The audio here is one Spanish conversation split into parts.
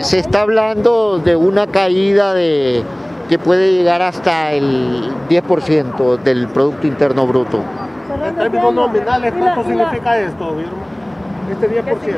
Se está hablando de una caída de que puede llegar hasta el 10% del Producto Interno Bruto. En términos nominales, ¿cuánto significa esto, Este 10%.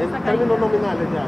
En términos nominales ya.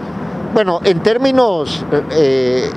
Bueno, en términos, eh,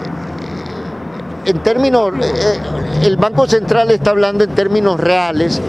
en términos, eh, el Banco Central está hablando en términos reales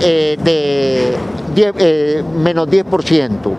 eh, de menos 10%.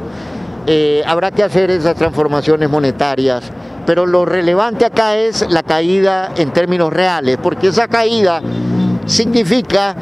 Habrá que hacer esas transformaciones monetarias, pero lo relevante acá es la caída en términos reales, porque esa caída significa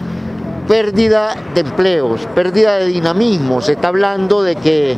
pérdida de empleos, pérdida de dinamismo. Se está hablando de que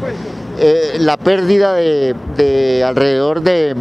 eh, la pérdida de, alrededor de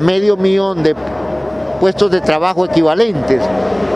medio millón de puestos de trabajo equivalentes,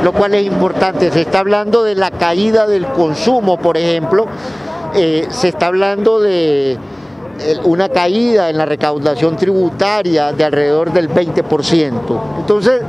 lo cual es importante. Se está hablando de la caída del consumo, por ejemplo, eh, se está hablando de eh, una caída en la recaudación tributaria de alrededor del 20%. Entonces,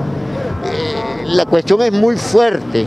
la cuestión es muy fuerte.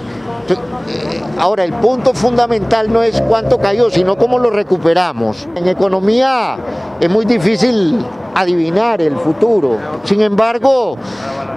Ahora, el punto fundamental no es cuánto cayó, sino cómo lo recuperamos. En economía es muy difícil adivinar el futuro. Sin embargo,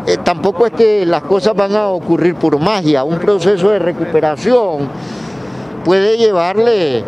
eh, tampoco es que las cosas van a ocurrir por magia. Un proceso de recuperación puede llevarle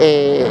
eh,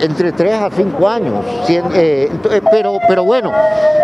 entre 3 a 5 años. Eh, pero, pero bueno,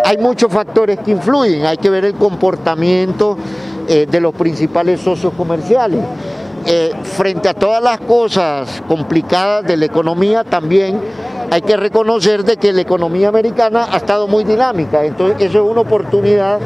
hay muchos factores que influyen. Hay que ver el comportamiento de los principales socios comerciales. Eh, frente a todas las cosas complicadas de la economía también hay que reconocer de que la economía americana ha estado muy dinámica, entonces eso es una oportunidad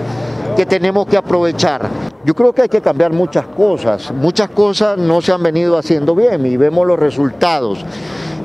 que tenemos que aprovechar. Yo creo que hay que cambiar muchas cosas, muchas cosas no se han venido haciendo bien y vemos los resultados.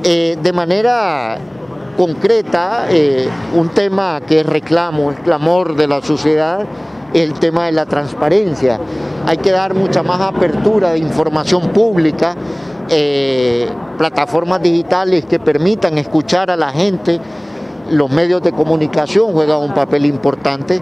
Eh, de manera concreta, eh, un tema que es reclamo, es clamor de la sociedad, el tema de la transparencia. Hay que dar mucha más apertura de información pública, eh, plataformas digitales que permitan escuchar a la gente, los medios de comunicación juegan un papel importante,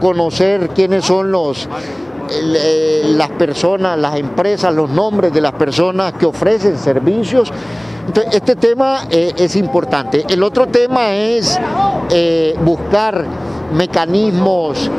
conocer quiénes son los las personas, las empresas, los nombres de las personas que ofrecen servicios. Este tema eh, es importante. El otro tema es buscar mecanismos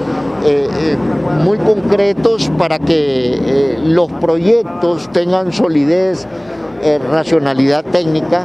eh, eh, muy concretos para que eh, los proyectos tengan solidez, racionalidad técnica.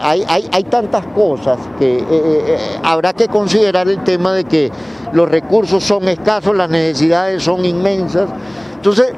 Hay, hay, tantas cosas que habrá que considerar el tema de que los recursos son escasos, las necesidades son inmensas. Entonces,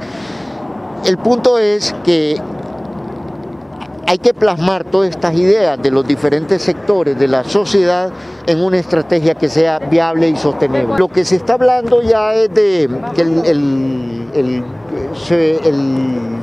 el punto es que hay que plasmar todas estas ideas de los diferentes sectores de la sociedad en una estrategia que sea viable y sostenible. Lo que se está hablando ya es de que el,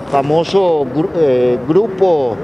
famoso eh, grupo,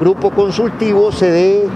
grupo consultivo se dé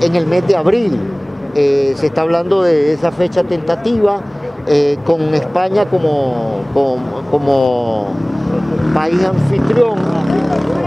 en el mes de abril. Eh, se está hablando de esa fecha tentativa eh, con España como, como país anfitrión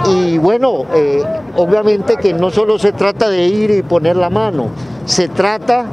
y bueno, eh, obviamente que no solo se trata de ir y poner la mano, se trata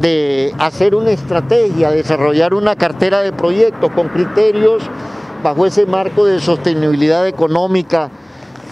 de hacer una estrategia, desarrollar una cartera de proyectos con criterios bajo ese marco de sostenibilidad económica,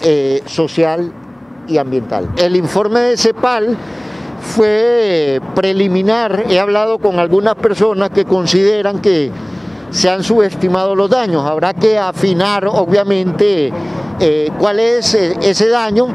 eh, social y ambiental. El informe de CEPAL fue preliminar, he hablado con algunas personas que consideran que se han subestimado los daños, habrá que afinar obviamente eh, cuál es eh, ese daño,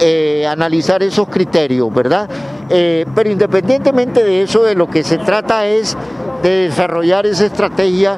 eh, analizar esos criterios, ¿verdad? pero independientemente de eso, de lo que se trata es de desarrollar esa estrategia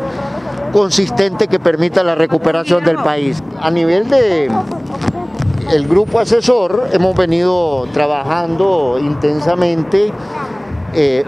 consistente que permita la recuperación del país. A nivel de el grupo asesor hemos venido trabajando intensamente,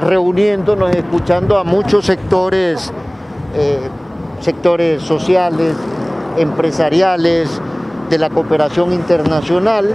reuniéndonos, escuchando a muchos sectores, sectores sociales, empresariales, de la cooperación internacional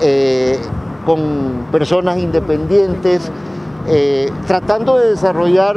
eh, con personas independientes, eh, tratando de desarrollar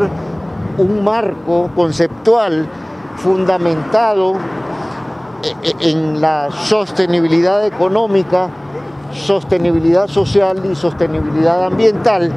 un marco conceptual fundamentado eh, en la sostenibilidad económica, sostenibilidad social y sostenibilidad ambiental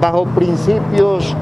bajo principios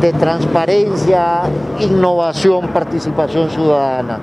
de transparencia, innovación, participación ciudadana.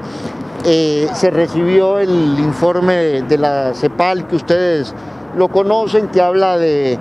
Eh, se recibió el informe de, la CEPAL que ustedes lo conocen, que habla de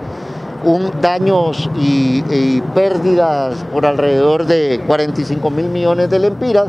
un daños y, pérdidas por alrededor de 45 mil millones de lempiras.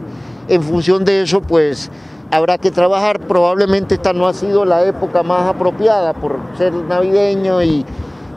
En función de eso, pues habrá que trabajar. Probablemente esta no ha sido la época más apropiada por ser navideño, y,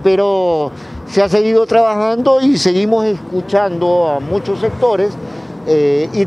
pero se ha seguido trabajando y seguimos escuchando a muchos sectores eh, y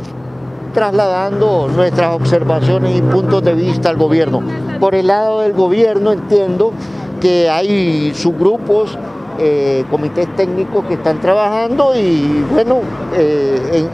trasladando nuestras observaciones y puntos de vista al gobierno. Por el lado del gobierno entiendo que hay subgrupos, eh, comités técnicos que están trabajando y bueno, eh,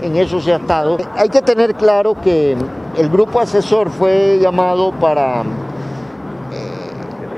en, en, eso se ha estado. Hay que tener claro que el grupo asesor fue llamado para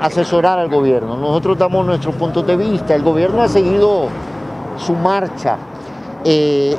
asesorar al gobierno. Nosotros damos nuestros puntos de vista, el gobierno ha seguido su marcha. Eh,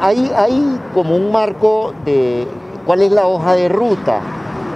hay, hay como un marco de cuál es la hoja de ruta.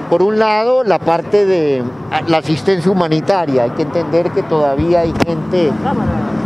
Por un lado, la parte de la asistencia humanitaria. Hay que entender que todavía hay gente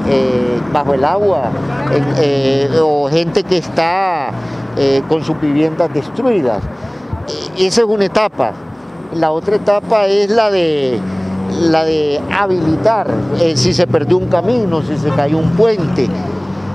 eh, bajo el agua eh, o gente que está con sus viviendas destruidas. Esa es una etapa. La otra etapa es la de, la de habilitar, eh, si se perdió un camino, si se cayó un puente.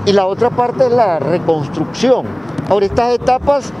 Y la otra parte es la reconstrucción. Ahora, estas etapas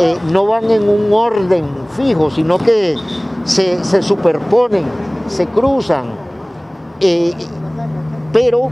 eh, no van en un orden fijo, sino que se, se superponen, se cruzan. Eh, pero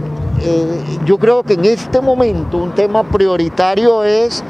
yo creo que en este momento un tema prioritario es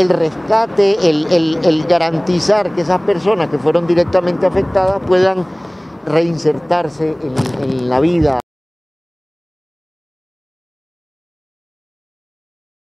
el rescate, el, garantizar que esas personas que fueron directamente afectadas puedan reinsertarse en la vida.